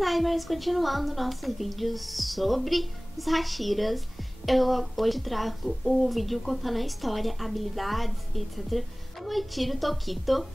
Snipers, continuando nossos vídeos sobre os Hashiras, eu hoje trago o vídeo contando a história, habilidades e etc. O Moichiro Tokito,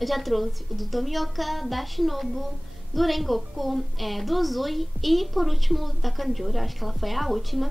eu já trouxe o do Tomioka, da Shinobu, do Rengoku, é, do Zui e por último da Kanjura, acho que ela foi a última.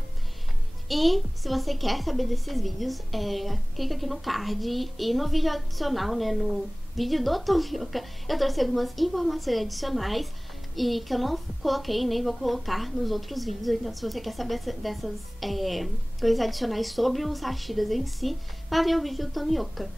E se você quer saber desses vídeos, é, clica aqui no card e no vídeo adicional, né, no vídeo do Tomioka, eu trouxe algumas informações adicionais e que eu não coloquei nem vou colocar nos outros vídeos. Então, se você quer saber dessas é, coisas adicionais sobre os Hashiras em si, vai ver o vídeo do Tomioka.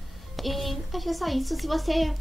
E acho que é só isso. Se você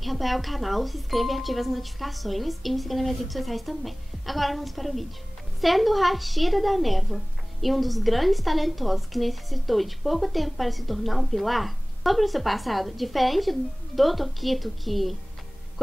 quer apoiar o canal, se inscreva e ative as notificações e me siga nas minhas redes sociais também. Agora vamos para o vídeo. Sendo Hashira da Névoa e um dos grandes talentosos que necessitou de pouco tempo para se tornar um pilar, sobre o seu passado, diferente do Tokito que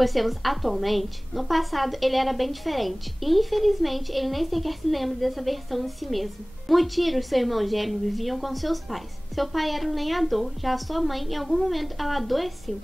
conhecemos atualmente, no passado ele era bem diferente e infelizmente ele nem sequer se lembra dessa versão de si mesmo. Muitiro e seu irmão gêmeo viviam com seus pais. Seu pai era um lenhador, já sua mãe em algum momento ela adoeceu,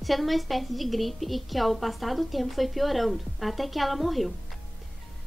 sendo uma espécie de gripe e que ao passar do tempo foi piorando, até que ela morreu.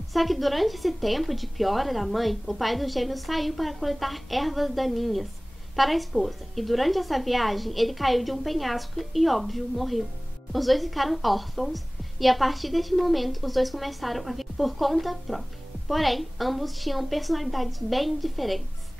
Só que durante esse tempo de piora da mãe, o pai dos gêmeos saiu para coletar ervas daninhas para a esposa, e durante essa viagem ele caiu de um penhasco e, óbvio, morreu. Os dois ficaram órfãos e a partir deste momento os dois começaram a viver por conta própria. Porém, ambos tinham personalidades bem diferentes.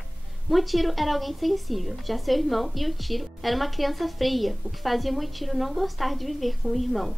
Muitiro era alguém sensível, já seu irmão, e o Tiro, era uma criança fria, o que fazia Muitiro não gostar de viver com o irmão.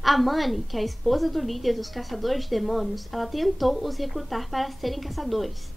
A Mani, que é a esposa do líder dos caçadores de demônios, ela tentou os recrutar para serem caçadores.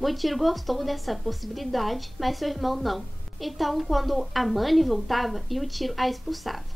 Muitiro gostou dessa possibilidade, mas seu irmão não. Então, quando a Mani voltava, e o Tiro a expulsava.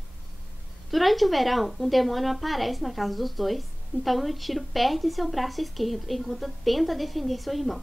Durante o verão, um demônio aparece na casa dos dois, então o tiro perde seu braço esquerdo enquanto tenta defender seu irmão.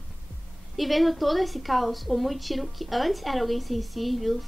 E vendo todo esse caos, o Muitiro, que antes era alguém sensível,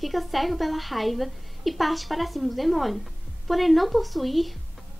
fica cego pela raiva e parte para cima do demônio. Por ele não possuir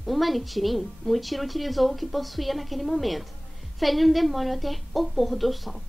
um Manitirim, Muitiro utilizou o que possuía naquele momento, ferindo o demônio até o pôr do sol.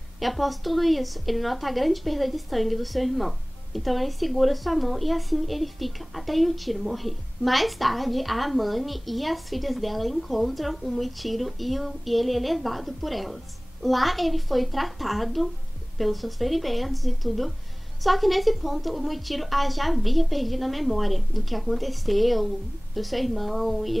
E após tudo isso, ele nota a grande perda de sangue do seu irmão, então ele segura sua mão e assim ele fica até Yutiro morrer. Mais tarde, a Amani e as filhas dela encontram o Muitiro e, e ele é levado por elas. Lá ele foi tratado pelos seus ferimentos e tudo, só que nesse ponto o Muitiro já havia perdido a memória do que aconteceu, do seu irmão e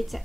etc.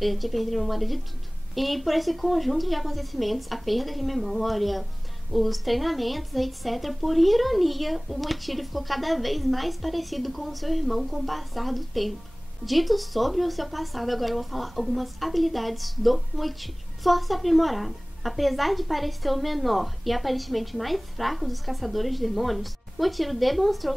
Ele já tinha perdido a memória de tudo. E por esse conjunto de acontecimentos, a perda de memória, os treinamentos, etc. Por ironia, o Moitiro ficou cada vez mais parecido com o seu irmão com o passar do tempo. Dito sobre o seu passado, agora eu vou falar algumas habilidades do Moitiro. Força aprimorada. Apesar de parecer o menor e aparentemente mais fraco dos caçadores de demônios, Moitiro demonstrou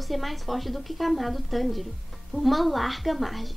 ser mais forte do que Kamado Tanjiro, por uma larga margem.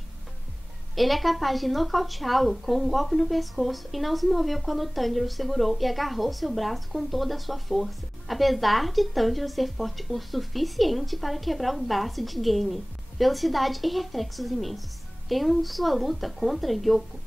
Ele é capaz de nocauteá-lo com um golpe no pescoço e não se moveu quando Tanjiro segurou e agarrou seu braço com toda a sua força. Apesar de Tanjiro ser forte o suficiente para quebrar o braço de Game, velocidade e reflexos imensos. Em sua luta contra Gyoko,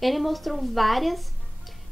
ele mostrou várias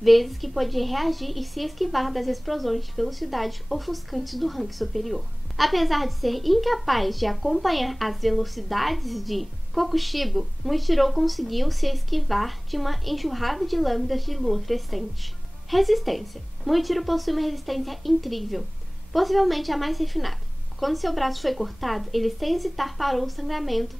vezes que podia reagir e se esquivar das explosões de velocidade ofuscantes do rank superior. Apesar de ser incapaz de acompanhar as velocidades de Kokushibo, Muichiro conseguiu se esquivar de uma enxurrada de lâminas de lua crescente. Resistência. Muichiro possui uma resistência incrível, possivelmente a mais refinada. Quando seu braço foi cortado, ele sem hesitar parou o sangramento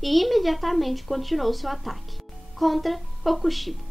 e imediatamente continuou seu ataque contra Kokushibo.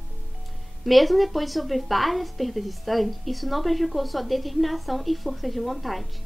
Mesmo depois de sofrer várias perdas de sangue, isso não prejudicou sua determinação e força de vontade.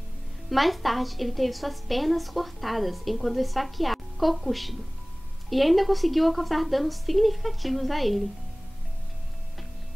Mais tarde, ele teve suas pernas cortadas enquanto esfaqueava Kokushibo e ainda conseguiu causar danos significativos a ele.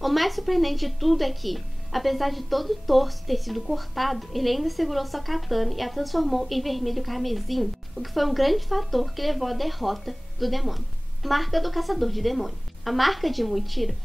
O mais surpreendente de tudo é que, apesar de todo o torso ter sido cortado, ele ainda segurou sua katana e a transformou em vermelho carmesim, o que foi um grande fator que levou à derrota do demônio. Marca do Caçador de Demônio. A marca de Muitiro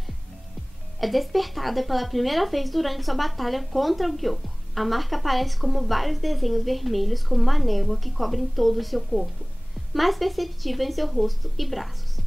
é despertada pela primeira vez durante sua batalha contra o Gyoko. A marca aparece como vários desenhos vermelhos como uma névoa que cobrem todo o seu corpo, mais perceptível em seu rosto e braços.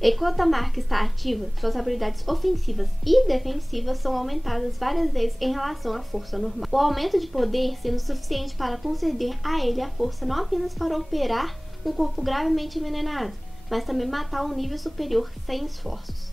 Enquanto a marca está ativa, suas habilidades ofensivas e defensivas são aumentadas várias vezes em relação à força normal. O aumento de poder sendo suficiente para conceder a ele a força não apenas para operar um corpo gravemente envenenado, mas também matar um nível superior sem esforços.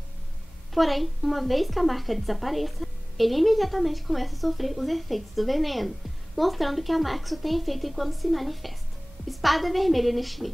Porém, uma vez que a marca desapareça, ele imediatamente começa a sofrer os efeitos do veneno, mostrando que a só tem efeito enquanto se manifesta. Espada Vermelha Nishirin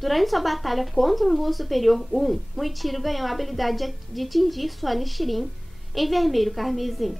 Durante sua batalha contra o Lua Superior 1, Muichiro ganhou a habilidade de tingir sua Nishirin em vermelho carmesim,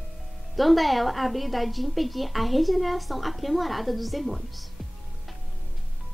dando a ela a habilidade de impedir a regeneração aprimorada dos demônios.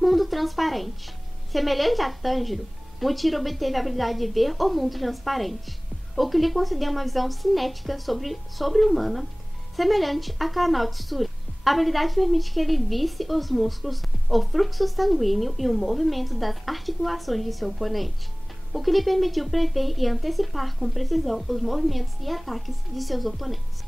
Mundo Transparente Semelhante a Tanjiro, Muichiro obteve a habilidade de ver o mundo transparente, o que lhe concedeu uma visão cinética sobre, sobre-humana, semelhante a Kanao Tsuri. A habilidade permite que ele visse os músculos, o fluxo sanguíneo e o movimento das articulações de seu oponente, o que lhe permitiu prever e antecipar com precisão os movimentos e ataques de seus oponentes.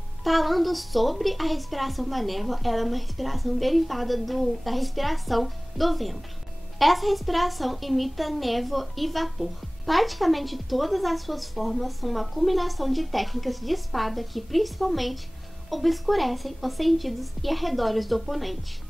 Falando sobre a respiração da névoa, ela é uma respiração derivada do, da respiração do vento. Essa respiração imita névoa e vapor. Praticamente todas as suas formas são uma combinação de técnicas de espada que, principalmente, obscurecem os sentidos e arredores do oponente.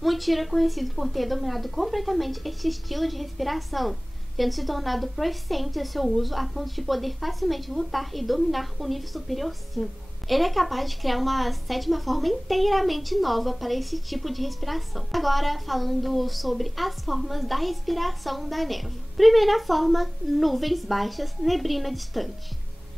Muichiro é conhecido por ter dominado completamente este estilo de respiração, tendo se tornado proficiente em seu uso a ponto de poder facilmente lutar e dominar o nível superior 5. Ele é capaz de criar uma sétima forma inteiramente nova para esse tipo de respiração. Agora, falando sobre as formas da respiração da névoa. Primeira forma, nuvens baixas, neblina distante.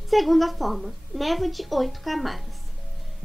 Segunda forma, névoa de oito camadas.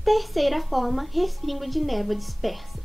Terceira forma, respingo de névoa dispersa.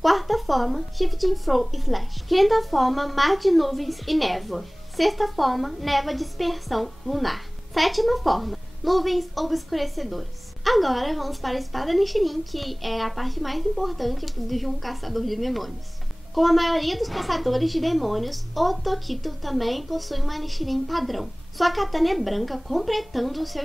Quarta forma, shifting throw slash. Quinta forma, mar de nuvens e névoa. Sexta forma, névoa dispersão lunar. Sétima forma, nuvens obscurecedoras. Agora vamos para a espada Nichirin, que é a parte mais importante de um caçador de demônios. Como a maioria dos caçadores de demônios, o Tokito também possui uma Nichirin padrão. Sua katana é branca, completando o seu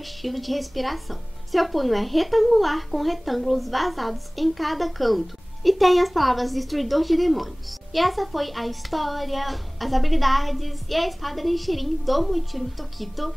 estilo de respiração. Seu punho é retangular com retângulos vazados em cada canto. E tem as palavras Destruidor de Demônios. E essa foi a história, as habilidades e a espada Nichirin do Muichiro Tokito.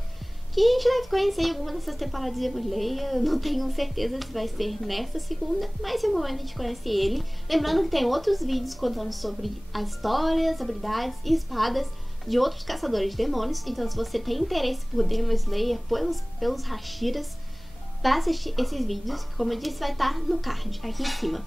Que a gente deve conhecer em alguma dessas temporadas de Leia. Não tenho certeza se vai ser nessa segunda, mas em algum momento a gente conhece ele. Lembrando que tem outros vídeos contando sobre as histórias, habilidades e espadas de outros caçadores de demônios. Então, se você tem interesse por Demon Slayer, pelos, pelos Hashiras, vá assistir esses vídeos, que como eu disse, vai estar no card aqui em cima.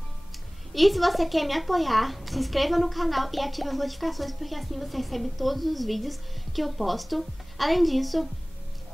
E se você quer me apoiar, se inscreva no canal e ative as notificações, porque assim você recebe todos os vídeos que eu posto. Além disso,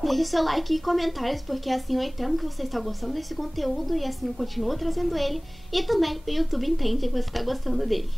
deixe seu like e comentários, porque assim eu entendo que você está gostando desse conteúdo e assim eu continuo trazendo ele. E também o YouTube entende que você está gostando dele.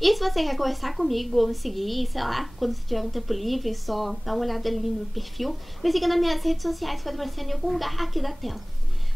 E se você quer conversar comigo ou me seguir, sei lá, quando você tiver um tempo livre, só dá uma olhada ali no perfil, me siga nas minhas redes sociais, pode aparecer em algum lugar aqui da tela.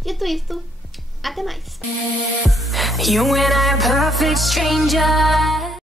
Dito isto, até mais.